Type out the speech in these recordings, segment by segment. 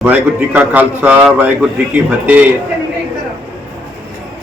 ਵਾਹਿਗੁਰੂ ਜੀ ਕਾ ਖਾਲਸਾ, ਵਾਹਿਗੁਰੂ ਜੀ ਕੀ ਫਤਿਹ।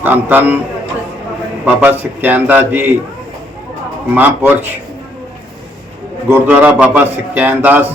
ਧੰਨ ਧੰਨ ਬਾਬਾ ਸਖਿਆਨਦਾ ਜੀ ਮਹਾਂਪੁਰਸ਼ ਗੁਰਦੁਆਰਾ ਬਾਬਾ ਸਖਿਆਨਦਾਸ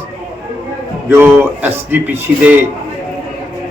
ਜੋ ਐਸਜੀਪੀਸੀ ਦੇ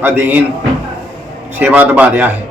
ਅਧੀਨ ਸੇਵਾ ਨਿਭਾ ਰਿਹਾ ਹੈ।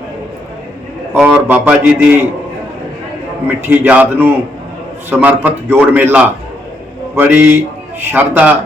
ਔਰ ਬਾਬਾ ਜੀ ਦੀ ਮਿੱਠੀ ਯਾਦ ਨੂੰ ਸਮਰਪਿਤ ਜੋੜ ਮੇਲਾ ਬੜੀ ਸ਼ਰਧਾ,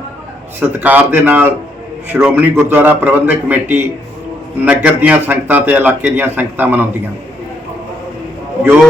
ਸਤਿਕਾਰ ਦੇ ਨਾਲ ਸ਼੍ਰੋਮਣੀ ਗੁਰਦੁਆਰਾ ਪ੍ਰਬੰਧਕ ਕਮੇਟੀ ਨਗਰ ਦੀਆਂ ਸੰਗਤਾਂ ਤੇ ਇਲਾਕੇ ਦੀਆਂ ਸੰਗਤਾਂ ਮਨਾਉਂਦੀਆਂ। ਜੋ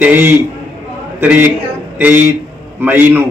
23 ਤਰੀਕ 23 ਮਈ ਨੂੰ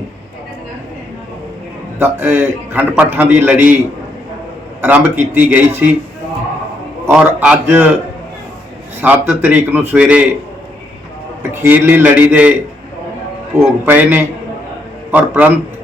ਖੰਡ ਪਾਠਾਂ ਦੀ ਲੜੀ ਆਰੰਭ ਕੀਤੀ ਗਈ ਸੀ ਔਰ ਅੱਜ 7 ਤਰੀਕ ਨੂੰ ਸਵੇਰੇ ਅਖੀਰਲੀ ਲੜੀ ਦੇ ਭੋਗ ਪਏ ਨੇ ਔਰ ਪ੍ਰੰਤ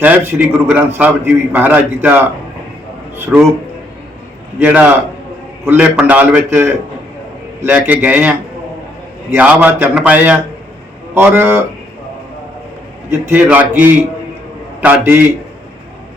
ਸਾਹਿਬ, ਸ੍ਰੀ ਗੁਰੂ ਗ੍ਰੰਥ ਸਾਹਿਬ ਜੀ ਮਹਾਰਾਜ ਜੀ ਦਾ ਸਰੂਪ ਜਿਹੜਾ ਖੁੱਲੇ ਪੰਡਾਲ ਵਿੱਚ ਲੈ ਕੇ ਗਏ ਆ ਗਿਆ ਵਾ, ਚਰਨ ਪਾਏ ਆ ਔਰ ਜਿੱਥੇ ਰਾਗੀ, ਢਾਡੀ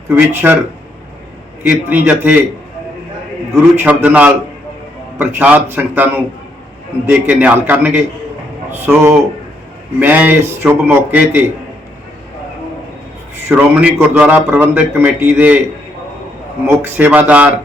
ਕਵਿਛਰ ਕੀਰਤਨੀ ਜਥੇ ਗੁਰੂ ਸ਼ਬਦ ਨਾਲ ਪ੍ਰਸ਼ਾਦ ਸੰਗਤਾਂ ਨੂੰ ਦੇ ਕੇ ਨਿਹਾਲ ਕਰਨਗੇ। ਸੋ ਮੈਂ ਇਸ ਸ਼ੁਭ ਮੌਕੇ ਤੇ ਸ਼੍ਰੋਮਣੀ ਗੁਰਦੁਆਰਾ ਪ੍ਰਬੰਧਕ ਕਮੇਟੀ ਦੇ ਮੁੱਖ ਸੇਵਾਦਾਰ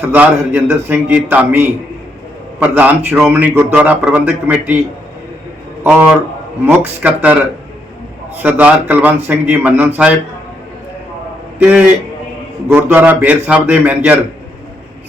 ਸਰਦਾਰ ਹਰਜਿੰਦਰ ਸਿੰਘ ਜੀ ਧਾਮੀ, ਪ੍ਰਧਾਨ ਸ਼੍ਰੋਮਣੀ ਗੁਰਦੁਆਰਾ ਪ੍ਰਬੰਧਕ ਕਮੇਟੀ ਔਰ ਮੁੱਖ ਸਕੱਤਰ ਸਰਦਾਰ ਕੁਲਵੰਤ ਸਿੰਘ ਜੀ ਮੰਨਨ ਸਾਹਿਬ ਤੇ ਗੁਰਦੁਆਰਾ ਬੇਰ ਸਾਹਿਬ ਦੇ ਮੈਨੇਜਰ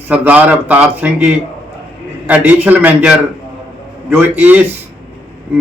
ਸਰਦਾਰ ਅਵਤਾਰ ਸਿੰਘ ਜੀ ਐਡੀਸ਼ਨਲ ਮੈਨੇਜਰ ਜੋ ਇਸ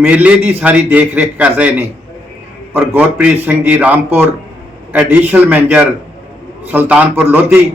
ਮੇਲੇ ਦੀ ਸਾਰੀ ਦੇਖ ਰੇਖ ਕਰ ਰਹੇ ਨੇ। ਔਰ ਗੁਰਪ੍ਰੀਤ ਸਿੰਘ ਜੀ ਰਾਮਪੁਰ ਐਡੀਸ਼ਨਲ ਮੈਨੇਜਰ ਸੁਲਤਾਨਪੁਰ ਲੋਧੀ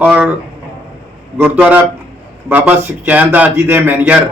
ਔਰ ਗੁਰਦੁਆਰਾ ਬਾਬਾ ਸੁਖਚੈਨ ਦਾਸ ਜੀ ਦੇ ਮੈਨੇਜਰ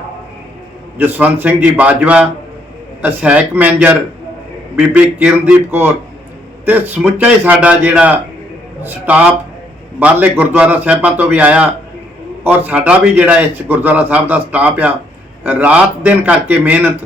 ਜਸਵੰਤ ਸਿੰਘ ਜੀ ਬਾਜਵਾ, ਅਸੈਕ ਮੈਨੇਜਰ ਬੀਬੀ ਕਿਰਨਦੀਪ ਕੌਰ ਤੇ ਸਮੁੱਚਾ ਹੀ ਸਾਡਾ ਜਿਹੜਾ ਸਟਾਫ ਬਾਹਰਲੇ ਗੁਰਦੁਆਰਾ ਸਾਹਿਬਾਂ ਤੋਂ ਵੀ ਆਇਆ ਔਰ ਸਾਡਾ ਵੀ ਜਿਹੜਾ ਇਸ ਗੁਰਦੁਆਰਾ ਸਾਹਿਬ ਦਾ ਸਟਾਫ ਆ, ਰਾਤ ਦਿਨ ਕਰਕੇ ਮਿਹਨਤ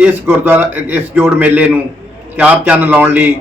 ਇਸ ਗੁਰਦੁਆਰਾ, ਇਸ ਜੋੜ ਮੇਲੇ ਨੂੰ ਚਾਰ ਚੰਨ ਲਾਉਣ ਲਈ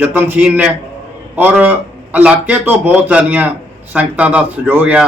ਯਤਨਸ਼ੀਲ ਨੇ ਔਰ ਇਲਾਕੇ ਤੋਂ ਬਹੁਤ ਸਾਰੀਆਂ ਸੰਗਤਾਂ ਦਾ ਸਹਿਯੋਗ ਆ।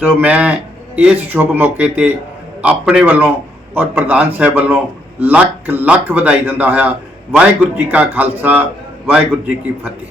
ਸੋ ਮੈਂ ਇਸ ਸ਼ੁਭ ਮੌਕੇ ਤੇ ਆਪਣੇ ਵੱਲੋਂ ਔਰ ਪ੍ਰਧਾਨ ਸਾਹਿਬ ਵੱਲੋਂ ਲੱਖ ਲੱਖ ਵਧਾਈ ਦਿੰਦਾ ਹੋਇਆ ਵਾਹਿਗੁਰੂ ਜੀ ਕਾ ਖਾਲਸਾ, ਵਾਹਿਗੁਰੂ ਜੀ ਕੀ ਫਤਿਹ।